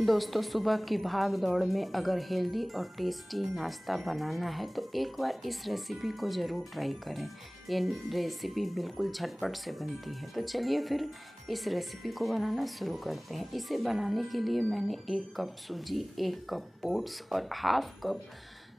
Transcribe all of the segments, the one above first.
दोस्तों, सुबह की भाग दौड़ में अगर हेल्दी और टेस्टी नाश्ता बनाना है तो एक बार इस रेसिपी को ज़रूर ट्राई करें। ये रेसिपी बिल्कुल झटपट से बनती है। तो चलिए फिर इस रेसिपी को बनाना शुरू करते हैं। इसे बनाने के लिए मैंने एक कप सूजी, एक कप ओट्स और हाफ़ कप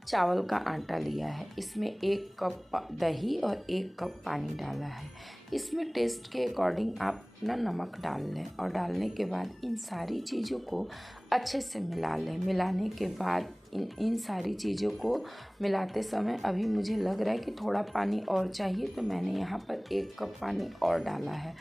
चावल का आटा लिया है। इसमें एक कप दही और एक कप पानी डाला है। इसमें टेस्ट के अकॉर्डिंग आप अपना नमक डाल लें और डालने के बाद इन सारी चीज़ों को अच्छे से मिला लें। मिलाने के बाद इन इन सारी चीज़ों को मिलाते समय अभी मुझे लग रहा है कि थोड़ा पानी और चाहिए तो मैंने यहाँ पर एक कप पानी और डाला है।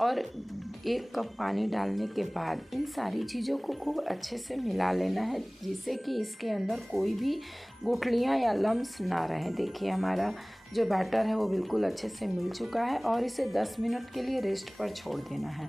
और एक कप पानी डालने के बाद इन सारी चीज़ों को खूब अच्छे से मिला लेना है, जिससे कि इसके अंदर कोई भी गुठलियाँ या लम्स ना रहें। देखिए, हमारा जो बैटर है वो बिल्कुल अच्छे से मिल चुका है और इसे 10 मिनट के लिए रेस्ट पर छोड़ देना है।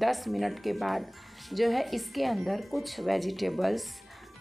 10 मिनट के बाद जो है इसके अंदर कुछ वेजिटेबल्स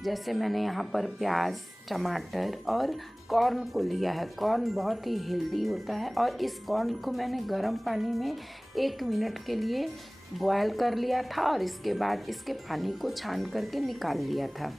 जैसे मैंने यहाँ पर प्याज, टमाटर और कॉर्न को लिया है। कॉर्न बहुत ही हेल्दी होता है और इस कॉर्न को मैंने गर्म पानी में एक मिनट के लिए बॉयल कर लिया था और इसके बाद इसके पानी को छान करके निकाल लिया था।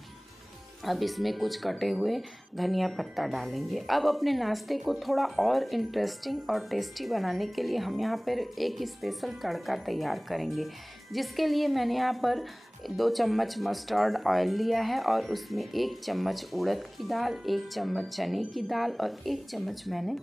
अब इसमें कुछ कटे हुए धनिया पत्ता डालेंगे। अब अपने नाश्ते को थोड़ा और इंटरेस्टिंग और टेस्टी बनाने के लिए हम यहाँ पर एक स्पेशल तड़का तैयार करेंगे, जिसके लिए मैंने यहाँ पर दो चम्मच मस्टर्ड ऑयल लिया है और उसमें एक चम्मच उड़द की दाल, एक चम्मच चने की दाल और एक चम्मच मैंने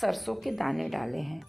सरसों के दाने डाले हैं।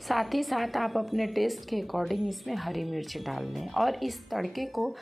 साथ ही साथ आप अपने टेस्ट के अकॉर्डिंग इसमें हरी मिर्च डाल लें और इस तड़के को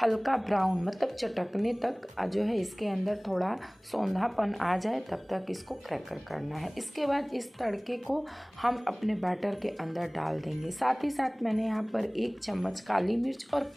हल्का ब्राउन मतलब चटकने तक जो है इसके अंदर थोड़ा सौंधापन आ जाए, तब तक इसको क्रैकर करना है। इसके बाद इस तड़के को हम अपने बैटर के अंदर डाल देंगे। साथ ही साथ मैंने यहाँ पर एक चम्मच काली मिर्च और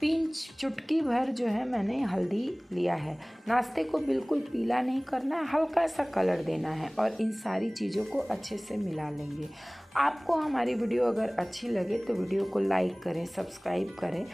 पिंच चुटकी भर जो है मैंने हल्दी लिया है। नाश्ते को बिल्कुल पीला नहीं करना हल्का सा कलर देना है और इन सारी चीज़ों को अच्छे से मिला लेंगे। आपको हमारी वीडियो अगर अच्छी लगे तो वीडियो को लाइक करें सब्सक्राइब करें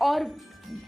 और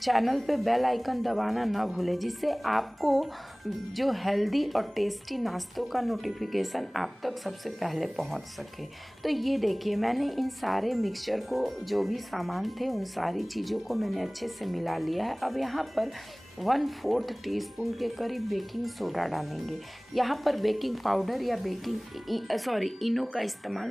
चैनल पे बेल आइकन दबाना ना भूलें, जिससे आपको जो हेल्दी और टेस्टी नाश्तों का नोटिफिकेशन आप तक सबसे पहले पहुँच सके। तो ये देखिए, मैंने इन सारे मिक्सचर को, जो भी सामान थे, उन सारी चीज़ों को मैंने अच्छे से मिला लिया है। अब यहाँ पर वन फोर्थ टीस्पून के करीब बेकिंग सोडा डालेंगे। यहाँ पर बेकिंग पाउडर या बेकिंग सॉरी, इनो का इस्तेमाल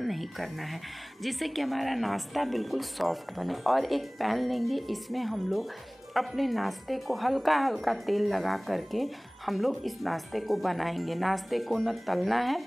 नहीं करना है, जिससे कि हमारा नाश्ता बिल्कुल सॉफ्ट बने। और एक पैन लेंगे, इसमें हम लोग अपने नाश्ते को हल्का हल्का तेल लगा करके हम लोग इस नाश्ते को बनाएँगे। नाश्ते को न तलना है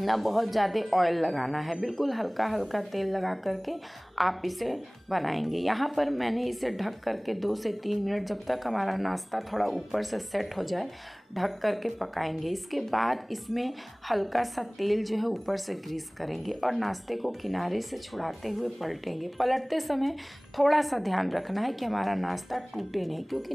ना बहुत ज़्यादा ऑयल लगाना है। बिल्कुल हल्का हल्का तेल लगा करके आप इसे बनाएँगे। यहाँ पर मैंने इसे ढक करके दो से तीन मिनट जब तक हमारा नाश्ता थोड़ा ऊपर से सेट हो जाए ढक करके पकाएँगे। इसके बाद इसमें हल्का सा तेल जो है ऊपर से ग्रीस करेंगे और नाश्ते को किनारे से छुड़ाते हुए पलटेंगे। पलटते समय थोड़ा सा ध्यान रखना है कि हमारा नाश्ता टूटे नहीं, क्योंकि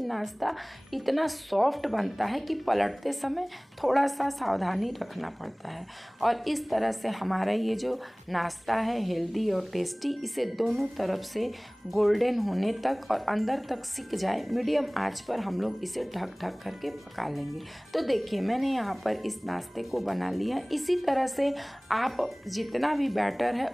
नाश्ता इतना सॉफ्ट बनता है कि पलटते समय थोड़ा सा सावधानी रखना पड़ता है। और इस तरह से हमारा ये जो नाश्ता है, हेल्दी और टेस्टी, इसे दोनों तरफ़ से गोल्डन होने तक और अंदर तक सिक जाए, मीडियम आँच पर हम लोग इसे ढक ढक करके पका लेंगे। तो देखिए, मैंने यहाँ पर इस नाश्ते को बना लिया। इसी तरह से आप जितना भी बैटर है,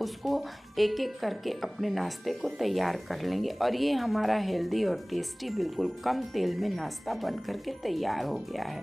उसको एक एक करके अपने नाश्ते को तैयार कर लेंगे और ये हमारा हेल्दी और टेस्टी, बिल्कुल कम तेल में नाश्ता बन करके तैयार हो गया है।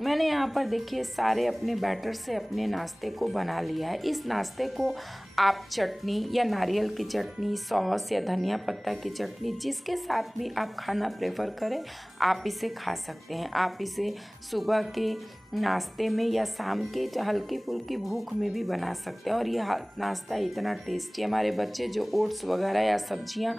मैंने यहाँ पर देखिए, सारे अपने बैटर से अपने नाश्ते को बना लिया है। इस नाश्ते को आप चटनी या नारियल की चटनी, सॉस या धनिया पत्ता की चटनी, जिसके साथ भी आप खाना प्रेफर करें, आप इसे खा सकते हैं। आप इसे सुबह के नाश्ते में या शाम के हल्की फुल्की भूख में भी बना सकते हैं। और यह नाश्ता इतना टेस्टी है। हमारे बच्चे जो ओट्स वगैरह या सब्ज़ियाँ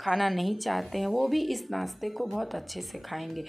खाना नहीं चाहते हैं, वो भी इस नाश्ते को बहुत अच्छे से खाएँगे।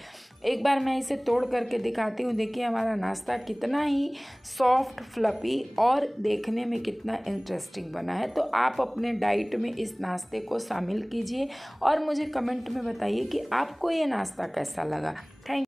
एक बार मैं इसे तोड़ करके दिखाती हूँ। देखिए हमारा नाश्ता कितना ही सॉफ्ट फ्लपी और देखने में कितना इंटरेस्टिंग बना है। तो आप अपने डाइट में इस नाश्ते को शामिल कीजिए और मुझे कमेंट में बताइए कि आपको ये नाश्ता कैसा लगा। थैंक